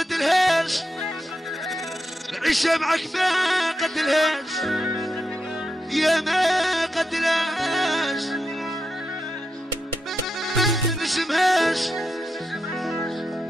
قدلهاش العيشة معك ما قدلهاش يا ما قدلهاش ما نسمهاش.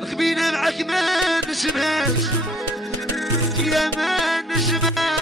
الخبينة معك ما نسمهاش. يا ما نسمهاش.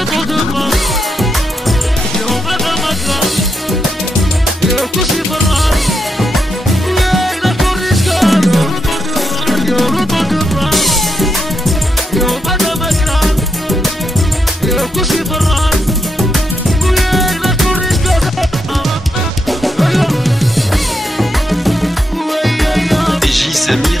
Samir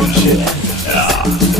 bullshit. Yeah.